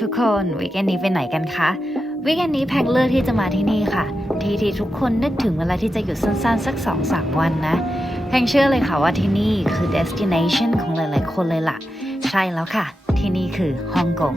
ทุกคนวีคเอนนี้ไปไหนกันคะวีคเอนนี้แพงเลือกที่จะมาที่นี่ค่ะ ที่ที่ทุกคนนึกถึงเวลาที่จะหยุดสั้นๆ สัก2-3วันนะแพงเชื่อเลยค่ะว่าที่นี่คือ destination ของหลายๆ คนเลยล่ะ ใช่แล้วค่ะ ที่นี่คือฮ่องกง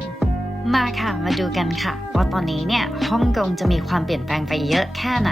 มาค่ะมาดูกันค่ะ ว่าตอนนี้เนี่ยฮ่องกงจะมีความเปลี่ยนแปลงไปเยอะแค่ไหน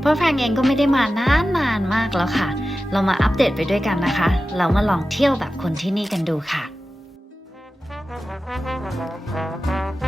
เพราะแพงเองก็ไม่ได้มานานนานมากแล้วค่ะ เรามาอัปเดตไปด้วยกันนะคะ เรามาลองเที่ยวแบบคนที่นี่กันดูค่ะ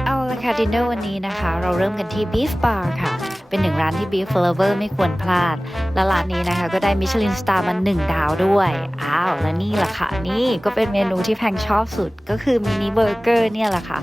เอาละค่ะดินเนอร์วันนี้นะคะ เราเริ่มกันที่ Beef Bar ค่ะ เป็นหนึ่งร้านที่ Beef Lover ไม่ควรพลาด และร้านนี้นะคะ ก็ได้มิชลินสตาร์มาหนึ่งดาวด้วย อ้าว และนี่แหละค่ะ นี่ก็เป็นเมนูที่แพงชอบสุด ก็คือมินิเบอร์เกอร์เนี่ยแหละค่ะ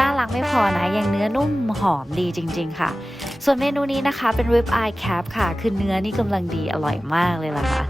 น่ารักไม่พอนะยังเนื้อนุ่มหอมดีจริง ๆ ค่ะ ส่วนเมนูนี้นะคะเป็น rib eye cap ค่ะ คือเนื้อนี่กำลังดีอร่อยมากเลยล่ะค่ะ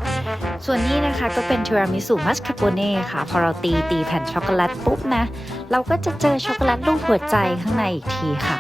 ส่วนนี้นะคะก็เป็นทีรามิสุมัสคาโปเน่ค่ะ พอเราตีตีแผ่นช็อกโกแลตปุ๊บนะ เราก็จะเจอช็อกโกแลตรูปหัวใจข้างในอีกทีค่ะ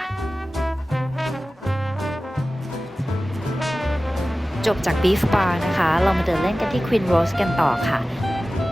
จบจากบีฟบาร์นะคะ เรามาเดินเล่นกันที่ควีนโรสกันต่อค่ะ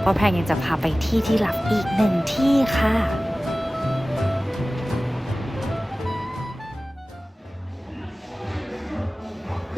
เพราะแพงยังจะพาไปที่ที่หลับอีกหนึ่งที่ค่ะ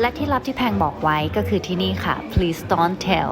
และที่ลับที่แพงบอกไว้ก็คือที่นี่ค่ะ please don't tell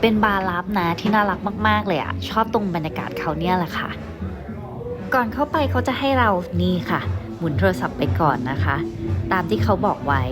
เป็นบาร์ลับนะที่น่ารักมาก ๆ เลยอะชอบตรงบรรยากาศเขาเนี่ยแหละค่ะ ก่อนเข้าไปเขาจะให้เรานี่ค่ะ หมุนโทรศัพท์ไปก่อนนะคะ ตามที่เขาบอกไว้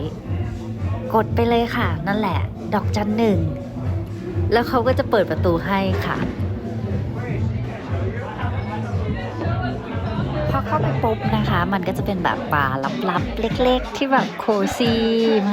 กดไปเลยค่ะ นั่นแหละ ดอกจันหนึ่ง แล้วเขาก็จะเปิดประตูให้ค่ะ เข้าไปปุ๊บนะคะ มันก็จะเป็นแบบบาร์ลับๆ เล็กๆ ที่แบบโคซี่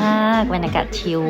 มากบรรยากาศชิล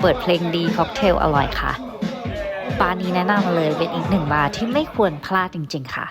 เปิดเพลงดีค็อกเทลอร่อยค่ะ บาร์นี้แนะนำเลยเป็นอีกหนึ่งบาร์ที่ไม่ควรพลาดจริง ๆ ค่ะ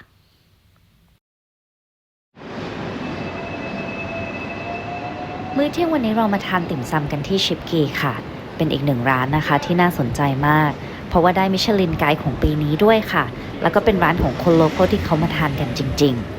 มื้อเที่ยงวันนี้เรามาทานติ่มซำกันที่ชิปกีค่ะ เป็นอีกหนึ่งร้านนะคะที่น่าสนใจมาก เพราะว่าได้มิชลินไกด์ของปีนี้ด้วยค่ะ แล้วก็เป็นร้านของคนโลโก้ที่เขามาทานกันจริง ๆ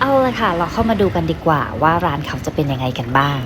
เอาเลยค่ะ เราเข้ามาดูกันดีกว่าว่าร้านเขาจะเป็นยังไงกันบ้าง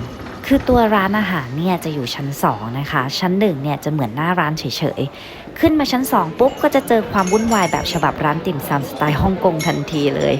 คือตัวร้านอาหารเนี่ยจะอยู่ชั้น 2 นะคะ ชั้น1เนี่ยจะเหมือนหน้าร้านเฉยๆ ขึ้นมาชั้น 2 ปุ๊บ ก็จะเจอความวุ่นวายแบบฉบับร้านติ่มซำสไตล์ฮ่องกงทันทีเลย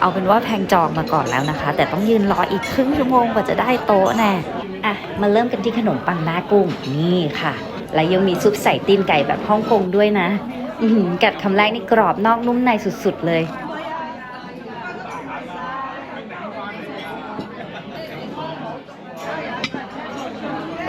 เอาเป็นว่าแพงจองมาก่อนแล้วนะคะ แต่ต้องยืนรออีกครึ่งชั่วโมงกว่าจะได้โต๊ะแน่อะมาเริ่มกันที่ขนมปังหน้ากุ้งนี่ค่ะ และยังมีซุปใส่ตีนไก่แบบฮ่องกงด้วยนะอืกัดคำแรกนี่กรอบนอกนุ่มในสุดๆเลย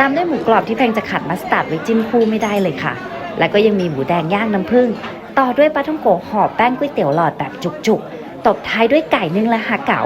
ามด้วยหมูกรอบที่แพงจะขัดมัสตาร์ดไว้จิ้มคู่ไม่ได้เลยค่ะ แล้วก็ยังมีหมูแดงย่างน้ำผึ้งต่อด้วยปลาท่องโกห่อแป้งก๋วยเตี๋ยวหลอดแบบจุกๆ ตบท้ายด้วยไก่นึ่งและฮาเก๋า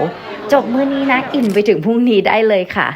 จบมื้อนี้นะอิ่มไปถึงพรุ่งนี้ได้เลยค่ะ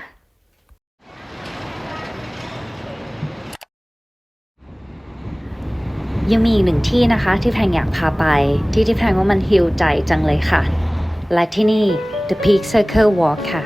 ยังมีอีกหนึ่งที่นะคะที่แพงอยากพาไป ที่ที่แพงว่ามันฮิลใจจังเลยค่ะ และที่นี่ The Peak Circle Walk ค่ะ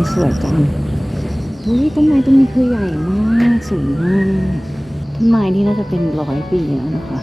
นี้สวยจังเฮ้ยต้นไม้ต้นนี้คือใหญ่มากสูงมากต้นไม้นี่น่าจะเป็นร้อยปีแล้วนะคะ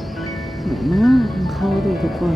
สวยมากลองเข้าดูทุกคน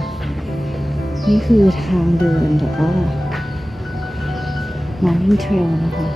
นี่คือทางเดินแบบว่า mountain Trail นะคะ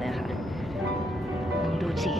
เลยค่ะลองดูสิ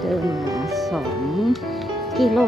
เดินมาสองกิโล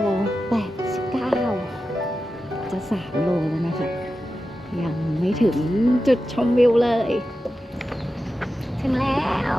แปดสิบเก้าจะสามโลแล้วนะคะ ยังไม่ถึงจุดชมวิวเลย ถึงแล้ว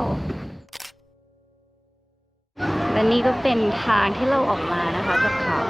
และนี่ก็เป็นทางที่เราออกมานะคะจากเขา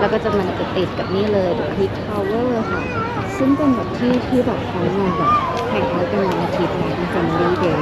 แล้วก็จะมันจะติดกับนี่เลย The Peak Tower ค่ะ ซึ่งเป็นแบบที่ที่แบบเขามาแบบแข่งรถกันวันอาทิตย์นะเป็น Family Day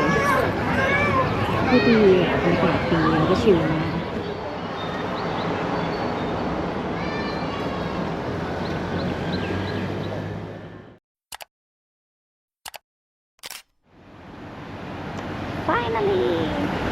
ที่ดีอะเป็นแปดปีแล้วก็ชิลมากแพงคิก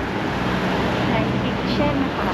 เช่นนะคะ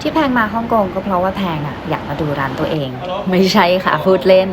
ที่แพงมาฮ่องกงก็เพราะว่าแพงอะอยากมาดูร้านตัวเอง ไม่ใช่ค่ะพูดเล่น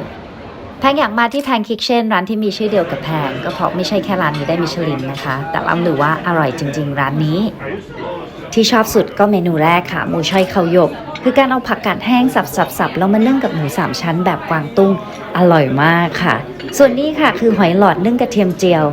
แพงอยากมาที่แพงคิกเช่นร้านที่มีชื่อเดียวกับแพง ก็เพราะไม่ใช่แค่ร้านนี้ได้มิชลินนะคะ แต่ล่ำลือว่าอร่อยจริง ๆ ร้านนี้ ที่ชอบสุดก็เมนูแรกค่ะ หมูช่อยเขาหยกคือการเอาผักกาดแห้งสับๆๆแล้วมานึ่งกับหมูสามชั้นแบบกวางตุ้งอร่อยมากค่ะ ส่วนนี้ค่ะคือหอยหลอดนึ่งกระเทียมเจียว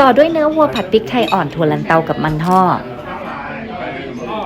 ต่อด้วยเนื้อวัวผัดพริกไทยอ่อนถั่วลันเตากับมันทอด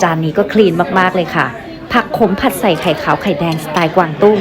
จานนี้ก็คลีนมากๆเลยค่ะ ผักขมผัดใส่ไข่ขาวไข่แดงสไตล์กวางตุ้ง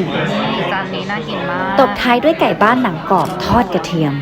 จานนี้น่ากินมาก ตบท้ายด้วยไก่บ้านหนังกรอบทอดกระเทียม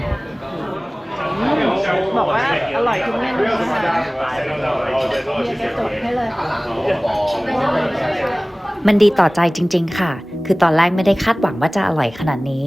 อืมบอกว่าอร่อยทุกเมนูนะคะเฮียจะจดให้เลยค่ะ มันดีต่อใจจริง ๆ ค่ะ คือตอนแรกไม่ได้คาดหวังว่าจะอร่อยขนาดนี้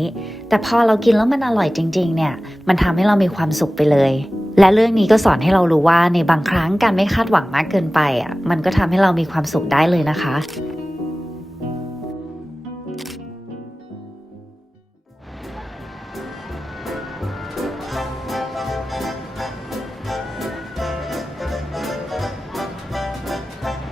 แต่พอเรากินแล้วมันอร่อยจริง ๆ เนี่ย มันทำให้เรามีความสุขไปเลย และเรื่องนี้ก็สอนให้เรารู้ว่าในบางครั้งการไม่คาดหวังมากเกินไปอะ มันก็ทำให้เรามีความสุขได้เลยนะคะ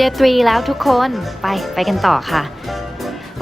เดย์ทรีแล้วทุกคนไปไปกันต่อค่ะ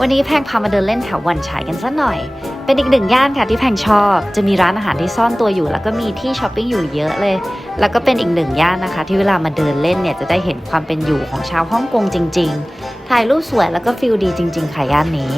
วันนี้แพงพามาเดินเล่นแถววันฉายกันสักหน่อย เป็นอีกหนึ่งย่านค่ะที่แพงชอบ จะมีร้านอาหารที่ซ่อนตัวอยู่ แล้วก็มีที่ช้อปปิ้งอยู่เยอะเลย แล้วก็เป็นอีกหนึ่งย่านนะคะ ที่เวลามาเดินเล่นเนี่ยจะได้เห็นความเป็นอยู่ของชาวฮ่องกงจริง ๆ ถ่ายรูปสวยแล้วก็ฟิลดีจริง ๆ ค่ะย่านนี้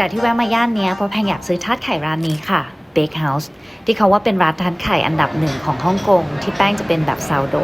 แต่ที่แวะมาย่านเนี้ยเพราะแพงอยากซื้อทาร์ตไข่ร้านนี้ค่ะ Bake House ที่เขาว่าเป็นร้านทาร์ตไข่อันดับหนึ่งของฮ่องกงที่แป้งจะเป็นแบบซาวโด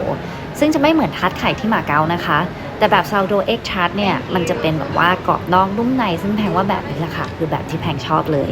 ซึ่งจะไม่เหมือนทาร์ตไข่ที่มาเก๊านะคะ แต่แบบซาวโดเอ็กชาร์ตเนี่ยมันจะเป็นแบบว่ากรอบนอกนุ่มใน ซึ่งแพงว่าแบบนี้แหละค่ะ คือแบบที่แพงชอบเลย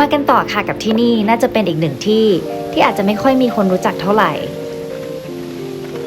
มากันต่อค่ะกับที่นี่น่าจะเป็นอีกหนึ่งที่ที่อาจจะไม่ค่อยมีคนรู้จักเท่าไหร่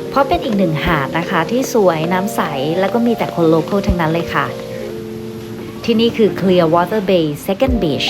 เพราะเป็นอีกหนึ่งหาดนะคะ ที่สวยน้ำใส แล้วก็มีแต่คนโลเคอลทั้งนั้นเลยค่ะ ที่นี่คือ Clearwater Bay Second Beach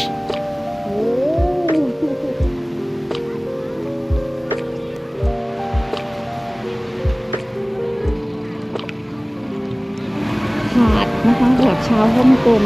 หาดนะคะแบบชาวฮ่องกง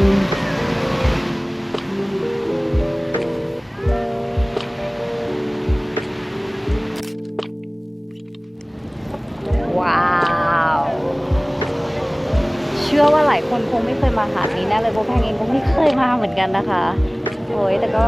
คงไม่เคยมาหาดนี้แน่เลยโบแพงเองก็ไม่เคยมาเหมือนกันนะคะโอ้ยแต่ก็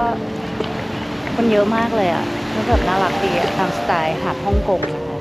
คนเยอะมากเลยอะก็แบบน่ารักดีอะตามสไตล์หาดฮ่องกงนะคะ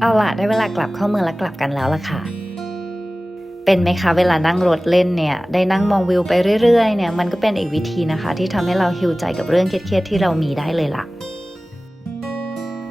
เอาล่ะได้เวลากลับเข้าเมืองแล้วกลับกันแล้วล่ะค่ะ เป็นไหมคะเวลานั่งรถเล่นเนี่ย ได้นั่งมองวิวไปเรื่อยๆเนี่ยมันก็เป็นอีกวิธีนะคะ ที่ทำให้เราฮิวใจกับเรื่องเครียดๆที่เรามีได้เลยล่ะ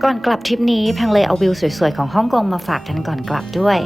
ก่อนกลับทริปนี้แพงเลยเอาวิวสวยๆของฮ่องกงมาฝากกันก่อนกลับด้วย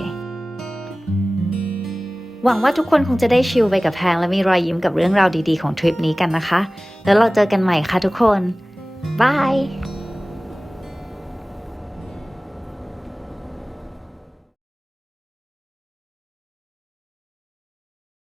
หวังว่าทุกคนคงจะได้ชิลไปกับแพงและมีรอยยิ้มกับเรื่องราวดีๆของทริปนี้กันนะคะ แล้วเราเจอกันใหม่ค่ะทุกคนบาย